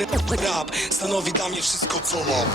rap stanowi dla mnie wszystko co mam.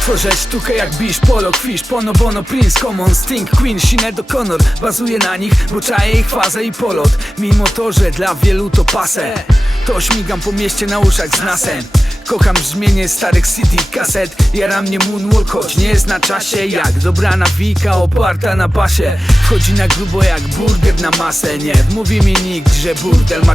Tworzę sztukę jak Bish, Polo, Fish, Pono, Bono, Prince, Common, Sting, Queen, Sinead O'Connor Bazuję na nich, bo czaję ich fazę i polot. Mimo to, że dla wielu to pase To śmigam po mieście na uszach z nasem Kocham brzmienie starych CD, kaset. Jara mnie moonwalk, choć nie jest na czasie. Jak dobra nawika oparta na basie Wchodzi na grubo jak burger na masę. Nie mówi mi nikt, że burdel ma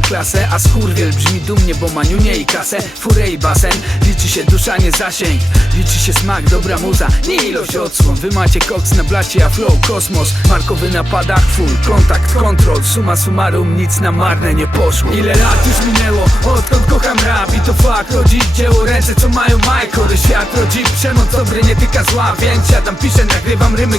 klasę. A skurwiel brzmi dumnie, bo ma niunię i kasę. Furę i basen, liczy się dusza, nie zasięg. Liczy się smak, dobra muza, nie ilość odsłon. Wy macie koks na blacie, a flow kosmos. Markowy na padach, full kontakt, kontrol Suma summarum, nic na marne nie poszło. Ile lat już minęło, odkąd kocham rap I to fakt, rodzi dzieło ręce, co mają Michael. Świat rodzi przemoc, dobry nie tyka zła Więc siadam, piszę, nagrywam rymy,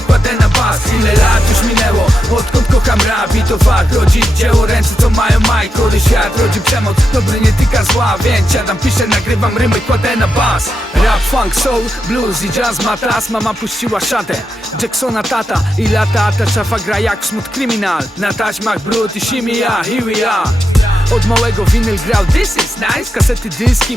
kładę na bas. Ile lat już minęło, odkąd kocham rap I to fakt, rodzi dzieło ręce, co mają Michael. Świat rodzi przemoc, dobry nie tyka zła Więc siadam, piszę, nagrywam rymy, kładę na bas. Rap, funk, soul, blues i jazz ma tas. Mama puściła szatę, Jacksona tata. I lata, ta szafa gra jak smut kryminal. Na taśmach brud i simia, here we are od małego winyl grał. This is nice. Kasety, dyski,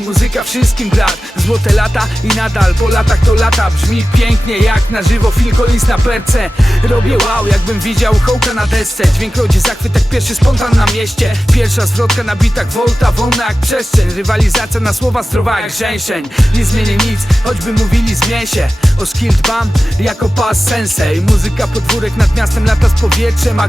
muzyka wszystkim brat. Złote lata i nadal po latach to lata. Brzmi pięknie jak na żywo Phil Collins na perce. Robię wow jakbym widział hołka na desce. Dźwięk rodzi zachwyt jak pierwszy spontan na mieście. Pierwsza zwrotka na bitach Volta Wolna jak przestrzeń. Rywalizacja na słowa zdrowa jak żeńszeń Nie zmienię nic, choćby mówili zmień się. O skill dbam jako pas sensei. Muzyka podwórek nad miastem lata z powietrzem A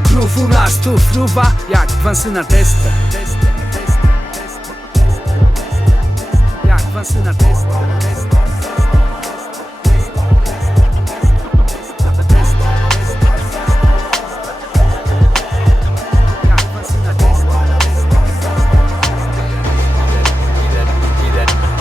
groove u nas tu fruwa jak dwansy na testę Jak dwansy na testę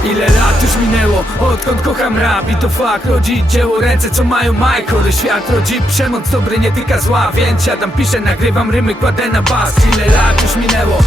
Ile lat już minęło, odkąd kocham rap? I to fakt, rodzi dzieło ręce, co mają Michael. Świat rodzi przemoc, dobry nie tyka zła Więc siadam, piszę, nagrywam rymy, kładę na bas. Ile lat już minęło,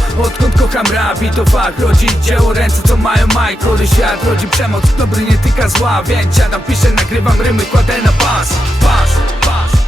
kocham rap I to fakt, rodzi dzieło ręce, co mają Michael Świat rodzi przemoc, dobry nie tyka zła Więc siadam, piszę, nagrywam rymy, kładę na bas Bas, bas,